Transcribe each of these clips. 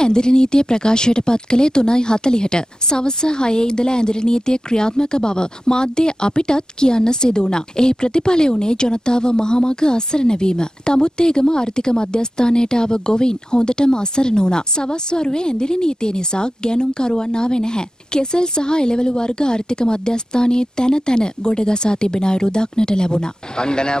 ඇඳිරි නීතිය ප්‍රකාශයට පත් කළේ තුනයි හතලිහට. සවස හයේ ඉඳලා ඇඳිරි නීතිය ක්‍රියාත්මක බව මාධ්‍ය අපිටත් කියන්න සිදුවනා. එහි ප්‍රතිඵලය වුණේ ජනතාව මහමග අසරණ වීම. තමුත්තේගම ආර්ථික මධ්‍යස්ථානයට ආව ගොවින් හොඳටම අසරණ වුණා. සවස්වරුවේ ඇඳිරි නීතිය නිසා ගැනුම්කරුවන් ආවේ නැහැ. කෙසෙල් සහ එළවලු වර්ග ආර්ථික මධ්‍යස්ථානයේ තැන තැන ගොඩගසා තිබෙන අයුරු දක්නට ලැබුණා. කණ්ඩ නෑ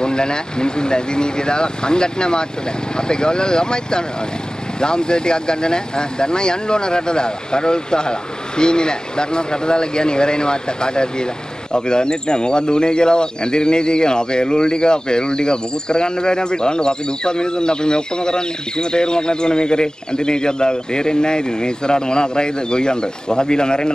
බොණ්ඩ නෑ මිනිසුන් දැදි නීතිය දාලා කණ්ඩත් නෑ මාත්‍ර දැන් අපේ ගෙවල් වල ළමයිත් ගන්නවා නෑ ලාම්සෙල් ටිකක් ගන්න නෑ. ඈ දැන් නම් යන්න ඕන රට දාලා කරවල් උත්සාහලා. සීනි නෑ. ධර්ම රට දාලා කියන්නේ ඉවරයිනේ මාත්‍ර කාටද කියලා. අපි දන්නෙත් නෑ. මොකක්ද උනේ කියලා ඇඳිරි නීතිය කියන අපේ එළුල් ටික අපේ එළුල් ටික මුකුත් කරගන්න බෑනේ අපිට බලන්න අපි දුප්පත් මිනිසුන් අපි මේ ඔක්කොම කරන්නේ. කිසිම තේරුමක් නැතුවනේ මේ කරේ. ඇඳිරි නීතියක් දාගෙන තේරෙන්නේ නෑ. ඉතින් මේ ඉස්සරහට මොනවා කරයිද? ගොයියන්ට. වහ බීලා මැරෙන්න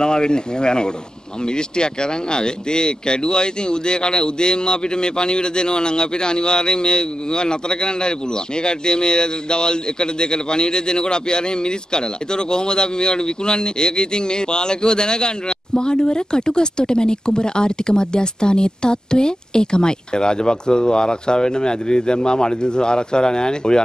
තමයි වෙන්නේ. මේ යනකොට. මම මිරිස් ටිකක් අරන් ආවේ. ඒ කැඩුවා ඉතින් උදේ කන උදේම අපිට මේ පණිවිඩ දෙනවා නම් අපිට අනිවාර්යෙන් මේ මේවා නතර කරන්න හරි පුළුවන්. මේ කට්ටිය මේ දවල් එකට දෙකට පණිවිඩ දෙනකොට අපි අරගෙන මිරිස් කඩලා. ඒතකොට කොහොමද අපි මේවට විකුණන්නේ? ඒක ඉතින් මේ පාලකයෝ දැනගන්න මහනුවර කටුගස්තොට මැණික් කුඹර ආර්ථික මධ්‍යස්ථානයේ තත්ත්වය ඒකමයි. රාජපක්ෂ ආරක්ෂා වෙන්න මේ අදිරි දැම්මාම අනිත් මිනිස්සු ආරක්ෂා වෙලා නැහැනේ. ඔය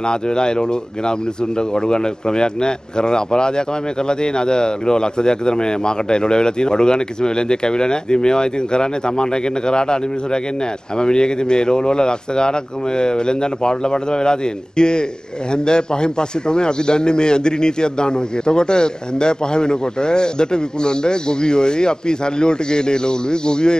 අනාථ වෙලා එළවලු ගෙනා මිනිස්සුන්ට අඩු ගන්න ක්‍රමයක් නැහැ. කරන අපරාධයක් තමයි මේ කරලා තියෙන්නේ. අද කිලෝ ලක්ෂ දෙකක් විතර මේ මාකට් එළවලු ඇවිල්ලා තියෙනවා. අඩු ගන්න කිසිම වෙලෙන්දෙක් ඇවිල්ලා නැහැ. ඉතින් මේවා ඉතින් කරන්නේ Taman රැකෙන්න කරාට අනිත් මිනිස්සු රැකෙන්නේ නැහැ. හැම මිනිහෙක ඉතින් මේ එළවලු වල ලක්ෂ ගාණක් මේ වෙලෙන්දන්න පාඩු ලබන්න තමයි වෙලා තියෙන්නේ. ඊයේ හැන්දෑ පහෙන් පස්සේ තමයි අපි දන්නේ මේ ඇඳිරි නීතියක් දානවා කියලා. එතකොට හැන්දෑ පහ වෙනකොට දට විකුණන්න ගොවියෝයි අපි සල්ලි වලට ගේන එළවලුයි ගොවියෝ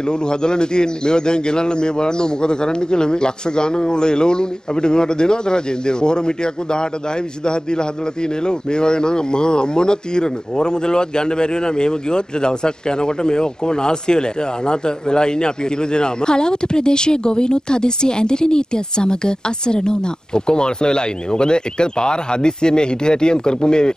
එළවලු හදලා නේ තියෙන්නේ. මේවා දැන් ගෙනල්ලා මේ බලන්න මොකද කරන්න කියලා මේ ලක්ෂ ගාණන් වල එළවලුනේ. අපිට මේවට දෙනවද රජෙන් දෙනවා. පොහොර මිටියක් 18 10 20000 දීලා හදලා තියෙන එළවලු. මේ වගේ නම් මහා අම්මන තීරණ. හෝර මුදලවත් ගන්න බැරි වෙනවා මෙහෙම ගියොත් දවසක් යනකොට මේ ඔක්කොම නාස්ති වෙලා. අනාථ වෙලා ඉන්නේ අපි කිලු දෙනාම. හලාවත ප්‍රදේශයේ ගොවිනුත් හදිසිය ඇඳිරි නීතියත් සමග අසරණ වුණා. ඔක්කොම මානසන වෙලා ඉන්නේ. මොකද එක පාර හදිස්සිය මේ හිටි හැටියෙන් කරපු මේ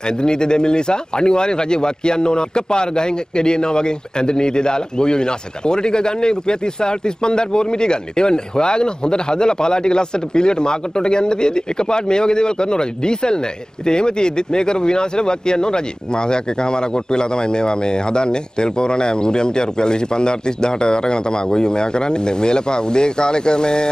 ඇඳිරි නීතිය දැමීම නිසා අනිවාර්යෙන් රජේ වක් කියන්න ඕන. එක පාර ගහෙන් ගෙඩියනවා වගේ ඇඳිරි නීතිය දාලා ගොවියෝ විනාශ කරනවා. පොර ටික ගන්න රුපියල් 30000 35000 පොර මිටි ගන්න. ඒව හොයාගෙන හොඳට හදලා පලා ටික ලස්සට පිළිවෙලට මාකට් වලට ගන්න තියෙදි එකපාරට මේ වගේ දේවල් කරනවා රජේ. ඩීසල් නැහැ. ඉතින් එහෙම තියෙද්දිත් මේ කරපු විනාශයට වක් කියන්න ඕන රජේ. මාසයක් එකමාරක් කොට්ටු වෙලා තමයි මේවා මේ හදන්නේ. තෙල් පොර නැහැ. යුරියා මිටිය රුපියල් 25000 30000ට අරගෙන තමයි ගොයියෝ මෙයා කරන්නේ. දැන් වේලපා උදේ කාලෙක මේ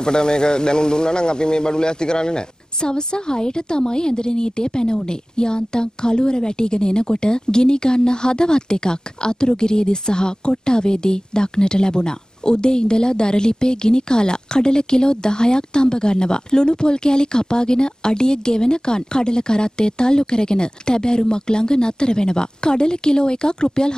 අපිට මේක දැනුම් දුන්නා නම් අපි මේ බඩු ලෑස්ති කරන්නේ නැහැ. සවස හයට තමයි ඇඳරි නීතිය පැනවුනේ. යාන්තම් කළුවර වැටිගෙන එනකොට ගිනි ගන්න හදවත් එකක් අතුරුගිරියේදී සහ කොට්ටාවේදී දක්නට ලැබුණා. උදේ ඉඳලා දරලිපේ ගිනි කාලා කඩල කිලෝ 10ක් තඹ ගන්නවා. ලුණු පොල් කෑලි කපාගෙන අඩිය ගෙවෙනකන් කඩල කරත්තේ තල්ලු කරගෙන තැබෑරුමක් ළඟ නතර වෙනවා. කඩල කිලෝ එකක් රුපියල්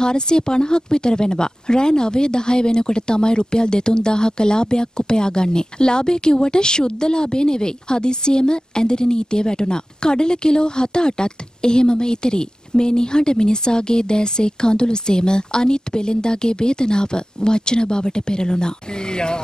450ක් විතර වෙනවා. රෑ 9 10 වෙනකොට තමයි රුපියල් 2000ක ලාභයක් උපයාගන්නේ. ලාභය කිව්වට ශුද්ධ ලාභය නෙවෙයි. හදිස්සියෙම ඇඳරි නීතිය වැටුණා. කඩල කිලෝ 7-8ත් එහෙමම ඉතිරි. මේ නිහඬ මිනිසාගේ දෑසේ කඳුළුසේම අනිත් වෙළෙන්දාගේ වේදනාව වචන බවට පෙරළුණා.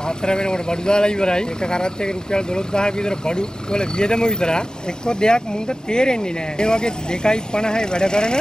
හතර වෙනකොට බඩු දාලා ඉවරයි. එක කරත් එක රුපියල් 12000ක විතර බඩු වල වියදම විතර එක්ක දෙයක් මුන්ට තේරෙන්නේ නැහැ. මේ වගේ 2.50යි වැඩ කරන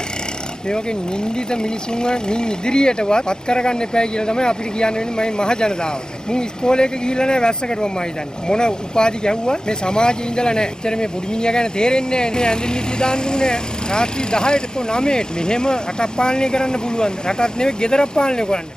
ඒ වගේ නින්දිත මිනිසුන්ව මින් ඉදිරියටවත් පත් කරගන්න එපා කියලා තමයි අපිට කියන්න වෙන්නේ මම මහ ජනතාවට. මුන් ඉස්කෝලේක ගිහිල්ලා නැහැ වැස්සකටම මම හිතන්නේ. මොන උපාධි ගැහුවත් මේ සමාජයේ ඉඳලා නැහැ. එච්චර මේ පොඩි මිනිහා ගැන තේරෙන්නේ නැහැ. මේ ඇඳින් නිති දාන්න උනේ රාත්‍රී 10ට කො 9ට. මෙහෙම රටක් පාලනය කරන්න පුළුවන්. රටක් නෙවෙයි ගෙදරක් පාලනය කරන්න.